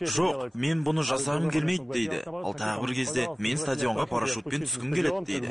жоқ мен бұны жасағым келмейді дейді. Ал тағы бір кезде мен стадионға парашютпен түскім келеді дейді.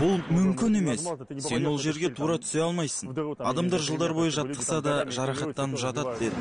Бұл мүмкін емес. сен ол жерге тура түсе алмайсың. Адамдар жылдар бойы жаттықса да жарақаттанып жатады деді.